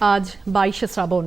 আজ বাইশে শ্রাবণ।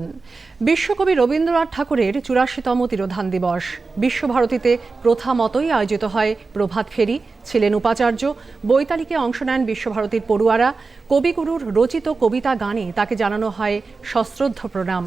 বিশ্বকবি রবীন্দ্রনাথ ঠাকুরের চুরাশিতম তিরোধান দিবস। বিশ্বভারতীতে প্রথা মতোই আয়োজিত হয় প্রভাত ফেরি, ছিলেন উপাচার্য বৈতালিকে অংশ নেন বিশ্বভারতীর পড়ুয়ারা, কবিগুরুর রচিত কবিতা গানে তাকে জানানো হয় সশ্রদ্ধ প্রণাম।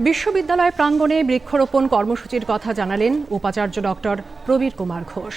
বিশ্ববিদ্যালয় প্রাঙ্গণে বৃক্ষরোপণ কর্মসূচির কথা জানালেন উপাচার্য ডক্টর প্রবীর কুমার ঘোষ।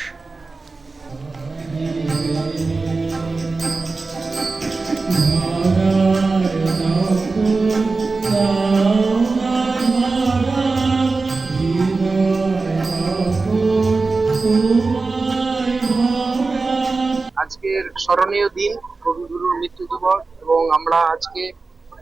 আজকের স্মরণীয় দিন কবিগুরুর মৃত্যু দিবস, এবং আমরা আজকে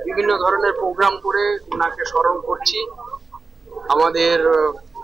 বিভিন্ন ধরনের প্রোগ্রাম করে ওনাকে স্মরণ করছি। আমাদের,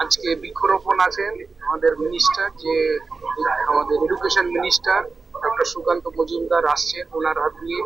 আজকে বৃক্ষরোপণ আছেন আমাদের মিনিস্টার যে আমাদের education minister doctor Sukanta Majumdar আসছেন ওনার হাত দিয়ে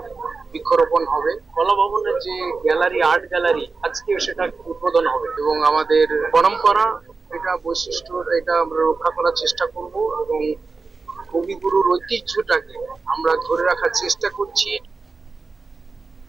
বৃক্ষরোপণ হবে। কলা ভবনের যে গ্যালারি আর্ট গ্যালারি আজকে সেটা উদ্বোধন হবে। এবং আমাদের পরম্পরা, এটা বৈশিষ্ট্য, এটা আমরা রক্ষা করার চেষ্টা করব, এবং কবিগুরুর ঐতিহ্যটাকে আমরা ধরে রাখার চেষ্টা করছি।